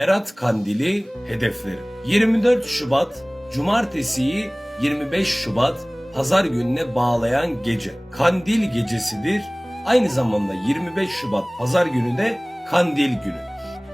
Berat Kandili hedefleri. 24 Şubat Cumartesiyi 25 Şubat Pazar gününe bağlayan gece. Kandil gecesidir. Aynı zamanda 25 Şubat Pazar günü de Kandil günüdür.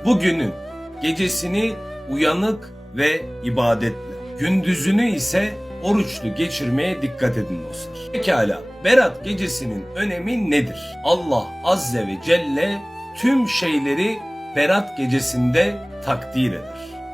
Bu günün gecesini uyanık ve ibadetle, gündüzünü ise oruçlu geçirmeye dikkat edin dostlar. Pekala, Berat gecesinin önemi nedir? Allah Azze ve Celle tüm şeyleri Berat gecesinde takdir eder.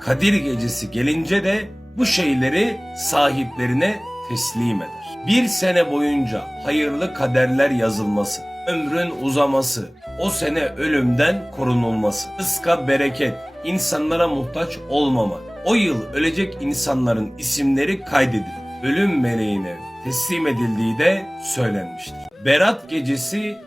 Kadir gecesi gelince de bu şeyleri sahiplerine teslim eder. Bir sene boyunca hayırlı kaderler yazılması, ömrün uzaması, o sene ölümden korunulması, rızka bereket, insanlara muhtaç olmamak, o yıl ölecek insanların isimleri kaydedilip ölüm meleğine teslim edildiği de söylenmiştir. Berat gecesi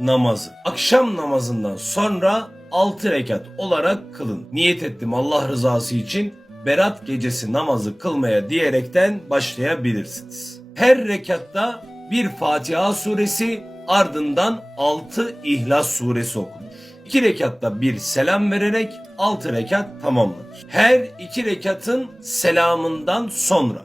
namazı. Akşam namazından sonra 6 rekat olarak kılın. Niyet ettim Allah rızası için Berat gecesi namazı kılmaya diyerekten başlayabilirsiniz. Her rekatta bir Fatiha suresi ardından 6 İhlas suresi okunur. İki rekatta bir selam vererek 6 rekat tamamlanır. Her iki rekatın selamından sonra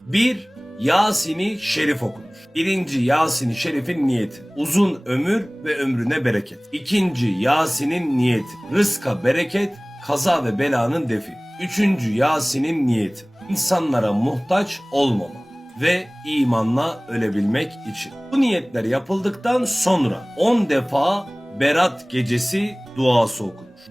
bir Yasin-i Şerif okunur. Birinci Yasin-i Şerif'in niyeti. Uzun ömür ve ömrüne bereket. İkinci Yasin'in niyeti. Rızka bereket, kaza ve belanın defi. Üçüncü Yasin'in niyeti. İnsanlara muhtaç olmama ve imanla ölebilmek için. Bu niyetler yapıldıktan sonra 10 defa Berat gecesi duası okunur.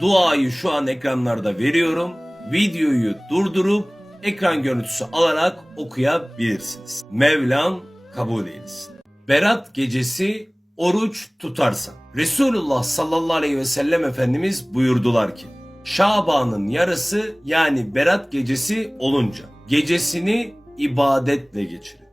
Duayı şu an ekranlarda veriyorum. Videoyu durdurup ekran görüntüsü alarak okuyabilirsiniz. Mevlam kabul eylesin. Berat gecesi oruç tutarsan. Resulullah sallallahu aleyhi ve sellem Efendimiz buyurdular ki Şaban'ın yarısı yani Berat gecesi olunca gecesini ibadetle geçirin.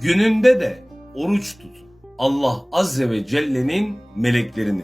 Gününde de oruç tutun. Allah Azze ve Celle'nin meleklerini.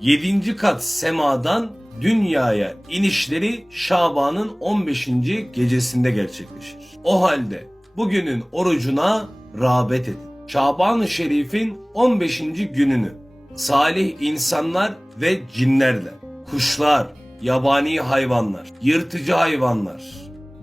Yedinci kat semadan dünyaya inişleri Şaban'ın 15. gecesinde gerçekleşir. O halde bugünün orucuna rağbet edin. Şaban-ı Şerif'in 15. gününü salih insanlar ve cinlerle, kuşlar, yabani hayvanlar, yırtıcı hayvanlar,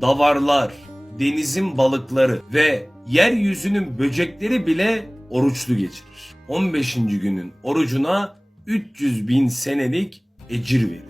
davarlar, denizin balıkları ve yeryüzünün böcekleri bile oruçlu geçirir. 15. günün orucuna 300 bin senelik ecir verilir.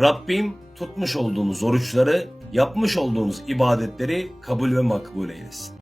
Rabbim tutmuş olduğunuz oruçları, yapmış olduğunuz ibadetleri kabul ve makbul eylesin.